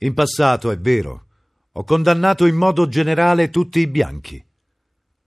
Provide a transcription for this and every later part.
In passato, è vero, ho condannato in modo generale tutti i bianchi.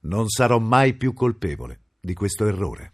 Non sarò mai più colpevole di questo errore.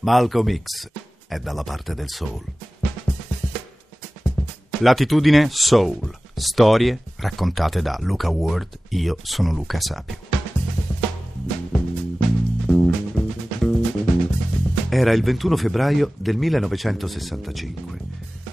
Malcolm X è dalla parte del soul. Latitudine Soul. Storie raccontate da Luca Ward. Io sono Luca Sapio. Era il 21 febbraio del 1965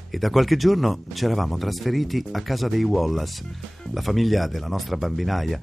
e da qualche giorno ci eravamo trasferiti a casa dei Wallace, la famiglia della nostra bambinaia,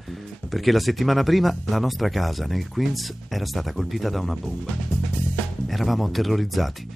perché la settimana prima la nostra casa nel Queens era stata colpita da una bomba. Eravamo terrorizzati.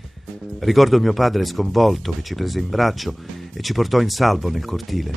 Ricordo mio padre sconvolto che ci prese in braccio e ci portò in salvo nel cortile.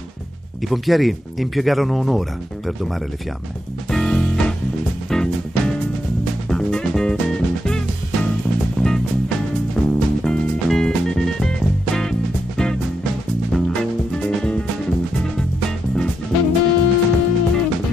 I pompieri impiegarono un'ora per domare le fiamme.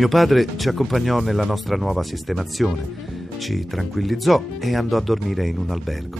Mio padre ci accompagnò nella nostra nuova sistemazione, ci tranquillizzò e andò a dormire in un albergo.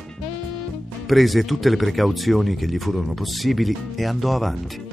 Prese tutte le precauzioni che gli furono possibili e andò avanti.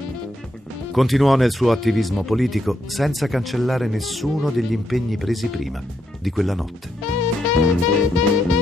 Continuò nel suo attivismo politico senza cancellare nessuno degli impegni presi prima di quella notte.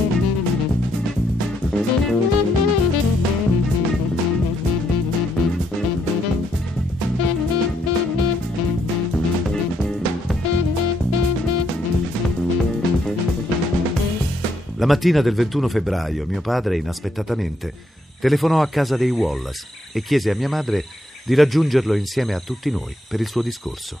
La mattina del 21 febbraio mio padre inaspettatamente telefonò a casa dei Wallace e chiese a mia madre di raggiungerlo insieme a tutti noi per il suo discorso.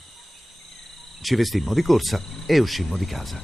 Ci vestimmo di corsa e uscimmo di casa.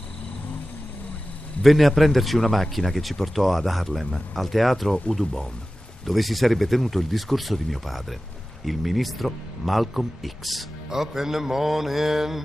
Venne a prenderci una macchina che ci portò ad Harlem, al teatro Udubon, dove si sarebbe tenuto il discorso di mio padre, il ministro Malcolm X. Up in the morning,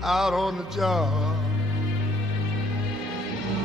out on the job.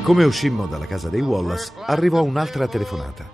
Come uscimmo dalla casa dei Wallace, arrivò un'altra telefonata.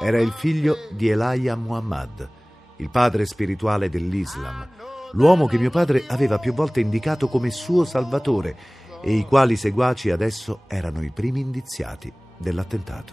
Era il figlio di Elijah Muhammad, il padre spirituale dell'Islam, l'uomo che mio padre aveva più volte indicato come suo salvatore e i quali seguaci adesso erano i primi indiziati dell'attentato.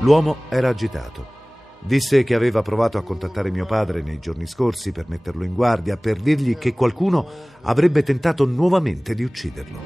L'uomo era agitato. Disse che aveva provato a contattare mio padre nei giorni scorsi per metterlo in guardia, per dirgli che qualcuno avrebbe tentato nuovamente di ucciderlo.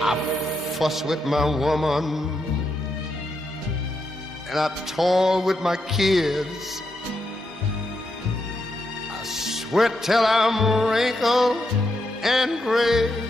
I fuss with my woman and I toy with my kids. I sweat till I'm wrinkled and gray.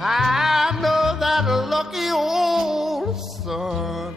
I know that lucky old sun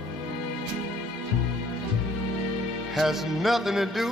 has nothing to do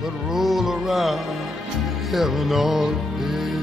but roll around heaven all day.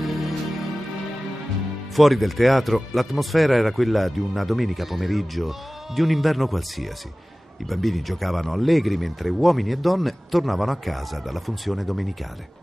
Fuori del teatro l'atmosfera era quella di una domenica pomeriggio di un inverno qualsiasi. I bambini giocavano allegri mentre uomini e donne tornavano a casa dalla funzione domenicale.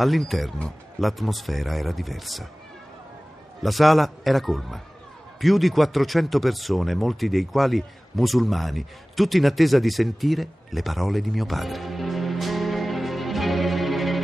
All'interno l'atmosfera era diversa. La sala era colma. Più di 400 persone, molti dei quali musulmani, tutti in attesa di sentire le parole di mio padre.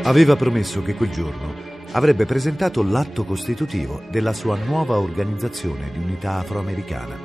Aveva promesso che quel giorno avrebbe presentato l'atto costitutivo della sua nuova organizzazione di unità afroamericana,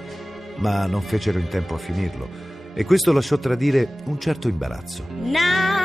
ma non fecero in tempo a finirlo e questo lasciò tradire un certo imbarazzo. Now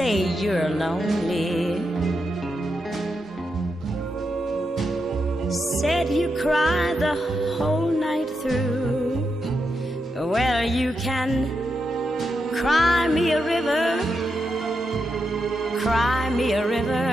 say you're lonely. Said you cry the whole night through. Well, you can cry me a river, cry me a river.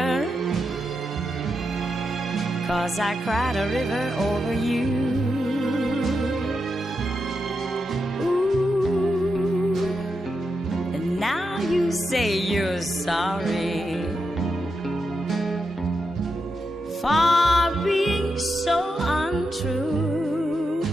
Cause I cried a river over you. Say you're sorry for being so untrue.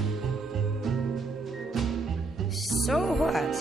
So what?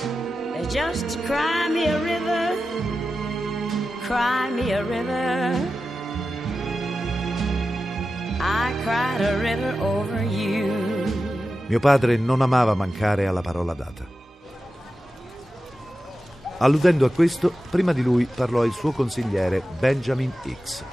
Just cry me a river, cry me a river. I cried a river over you. Mio padre non amava mancare alla parola data. Alludendo a questo, prima di lui parlò il suo consigliere Benjamin Hicks.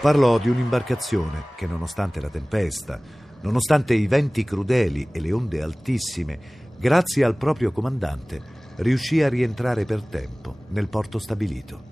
Parlò di un'imbarcazione che, nonostante la tempesta, nonostante i venti crudeli e le onde altissime, grazie al proprio comandante, riuscì a rientrare per tempo nel porto stabilito.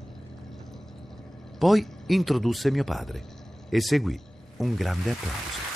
Poi introdusse mio padre e seguì un grande applauso.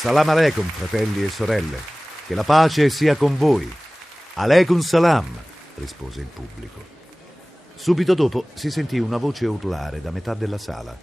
Salam aleikum, fratelli e sorelle. Che la pace sia con voi. Aleikum salam, rispose il pubblico. Subito dopo si sentì una voce urlare da metà della sala.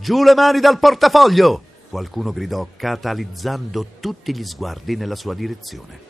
Giù le mani dal portafoglio! Qualcuno gridò, catalizzando tutti gli sguardi nella sua direzione.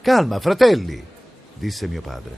Calma, fratelli, disse mio padre.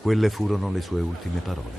Quelle furono le sue ultime parole.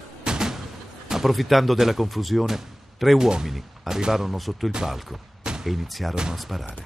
Approfittando della confusione, tre uomini arrivarono sotto il palco e iniziarono a sparare.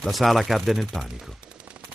La sala cadde nel panico.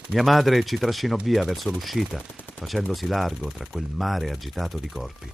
Mia madre ci trascinò via verso l'uscita, facendosi largo tra quel mare agitato di corpi.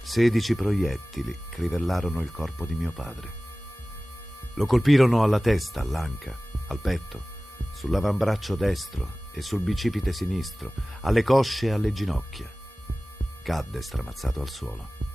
Sedici proiettili crivellarono il corpo di mio padre. Lo colpirono alla testa, all'anca, al petto, sull'avambraccio destro e sul bicipite sinistro, alle cosce e alle ginocchia. Cadde stramazzato al suolo.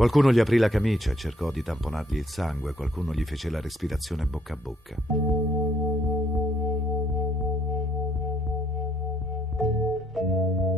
Qualcuno gli aprì la camicia e cercò di tamponargli il sangue, qualcuno gli fece la respirazione bocca a bocca.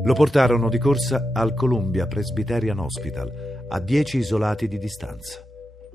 Lo portarono di corsa al Columbia Presbyterian Hospital, a dieci isolati di distanza.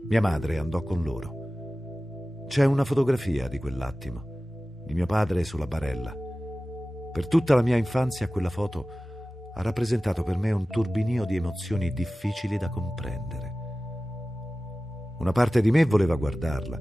Mia madre andò con loro. C'è una fotografia di quell'attimo di mio padre sulla barella. Per tutta la mia infanzia quella foto ha rappresentato per me un turbinio di emozioni difficili da comprendere. Una parte di me voleva guardarla,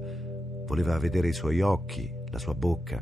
voleva vedere i suoi occhi, la sua bocca,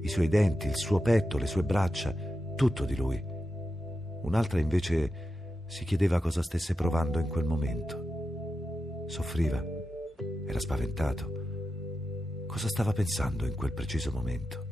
i suoi denti, il suo petto, le sue braccia, tutto di lui. Un'altra invece si chiedeva cosa stesse provando in quel momento. Soffriva, era spaventato cosa stava pensando in quel preciso momento.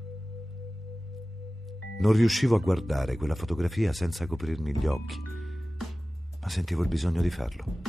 Non riuscivo a guardare quella fotografia senza coprirmi gli occhi, ma sentivo il bisogno di farlo.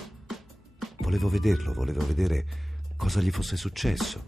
Volevo vederlo, volevo vedere cosa gli fosse successo.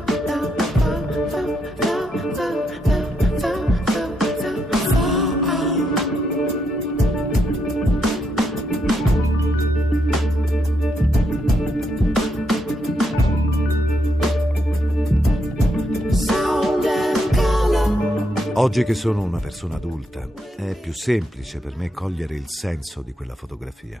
Oggi che sono una persona adulta, è più semplice per me cogliere il senso di quella fotografia.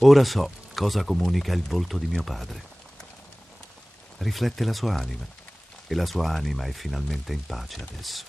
Ora so cosa comunica il volto di mio padre. Riflette la sua anima e la sua anima è finalmente in pace adesso.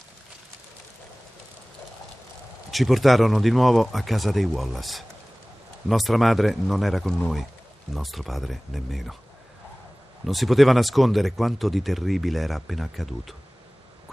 Ci portarono di nuovo a casa dei Wallace. Nostra madre non era con noi, nostro padre nemmeno. Non si poteva nascondere quanto di terribile era appena accaduto.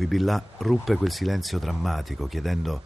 Qui Billà ruppe quel silenzio drammatico chiedendo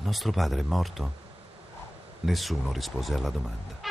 Nostro padre è morto? Nessuno rispose alla domanda.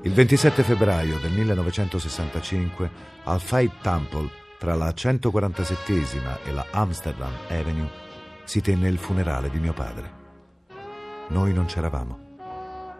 Il 27 febbraio del 1965 al Fight Temple tra la 147 e la Amsterdam Avenue si tenne il funerale di mio padre. Noi non c'eravamo.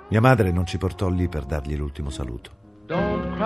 Mia madre non ci portò lì per dargli l'ultimo saluto. Don't cry,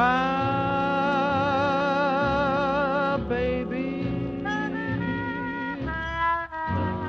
baby.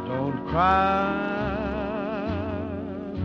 Don't cry,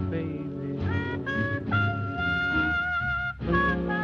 baby.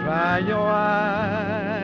Dry your eyes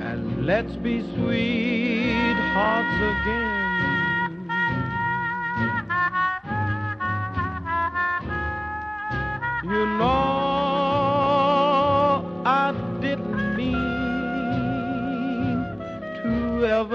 and Let's be sweethearts again.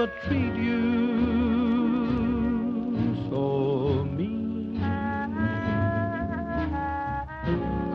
Ever treat you so mean.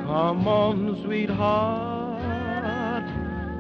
Come on, sweetheart,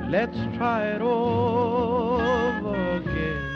let's try it over again.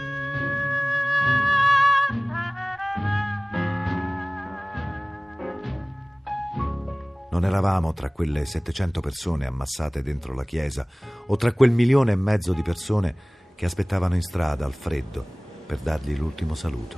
Non eravamo tra quelle 700 persone ammassate dentro la chiesa o tra quel milione e mezzo di persone che aspettavano in strada al freddo per dargli l'ultimo saluto.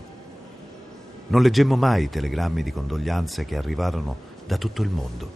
Non leggemmo mai i telegrammi di condoglianze che arrivarono da tutto il mondo.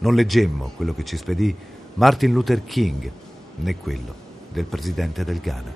Non leggemmo quello che ci spedì Martin Luther King né quello del presidente del Ghana.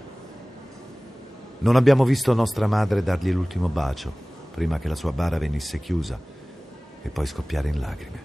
Non abbiamo visto nostra madre dargli l'ultimo bacio prima che la sua bara venisse chiusa e poi scoppiare in lacrime.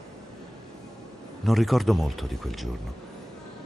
Non ricordo molto di quel giorno.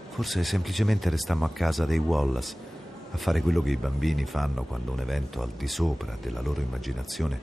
Forse semplicemente restammo a casa dei Wallace a fare quello che i bambini fanno quando un evento al di sopra della loro immaginazione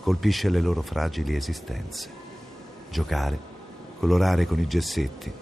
colpisce le loro fragili esistenze. Giocare, colorare con i gessetti,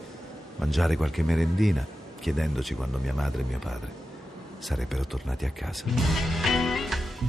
mangiare qualche merendina, chiedendoci quando mia madre e mio padre sarebbero tornati a casa.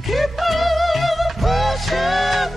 Keep on pushing.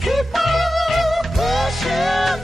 Keep on pushing.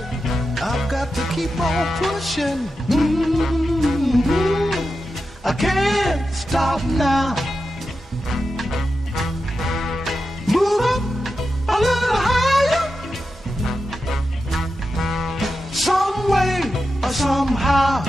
I've got to keep on pushing. Mm-hmm. Can't stop now. Move up a little higher. Some way or somehow.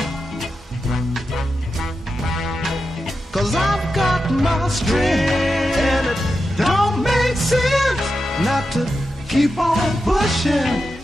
Cause I've got my strength and it don't make sense not to keep on pushing.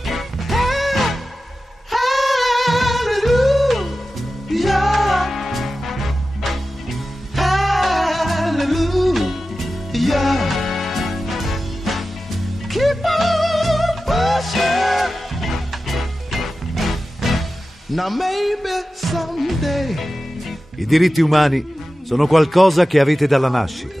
I diritti umani sono qualcosa che avete dalla nascita.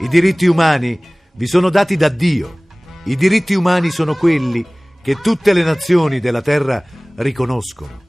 I diritti umani vi sono dati da Dio. I diritti umani sono quelli che tutte le nazioni della terra riconoscono.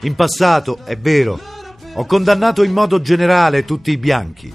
In passato, è vero, ho condannato in modo generale tutti i bianchi.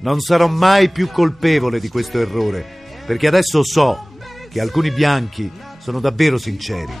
Non sarò mai più colpevole di questo errore, perché adesso so che alcuni bianchi sono davvero sinceri,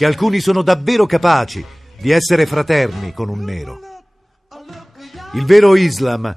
che alcuni sono davvero capaci di essere fraterni con un nero. Il vero Islam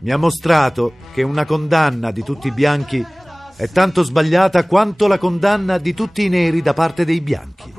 mi ha mostrato che una condanna di tutti i bianchi è tanto sbagliata quanto la condanna di tutti i neri da parte dei bianchi.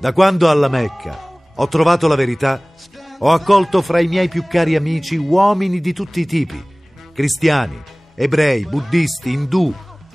Da quando alla Mecca ho trovato la verità, ho accolto fra i miei più cari amici uomini di tutti i tipi, cristiani, ebrei, buddisti, indù,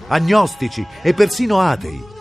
agnostici e persino atei.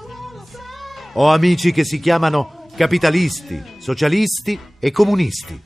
Ho amici che si chiamano capitalisti, socialisti e comunisti.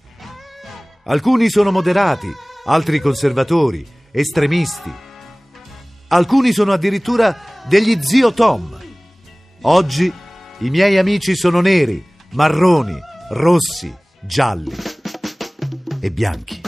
Alcuni sono moderati, altri conservatori, estremisti. Alcuni sono addirittura degli zio Tom. Oggi i miei amici sono neri, marroni, rossi, gialli e bianchi.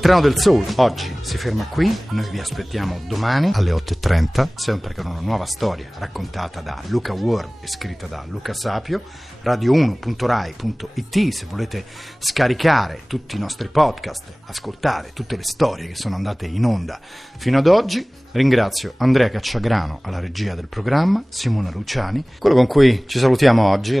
Treno del soul oggi si ferma qui, noi vi aspettiamo domani alle 8.30, sempre con una nuova storia raccontata da Luca Ward e scritta da Luca Sapio, radio1.rai.it se volete scaricare tutti i nostri podcast, ascoltare tutte le storie che sono andate in onda fino ad oggi. Ringrazio Andrea Cacciagrano alla regia del programma, Simona Luciani. Quello con cui ci salutiamo oggi è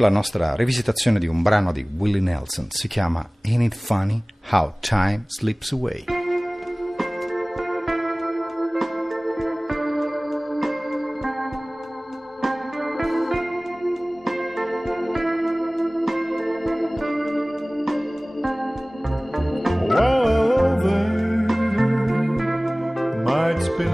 la nostra rivisitazione di un brano di Willie Nelson, si chiama Ain't It Funny How Time Slips Away.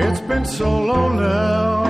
It's been so long now,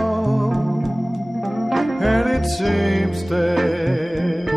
and it seems that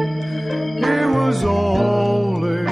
it was only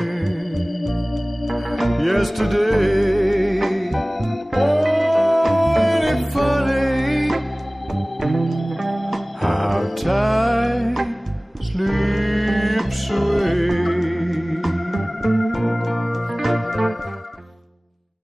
yesterday.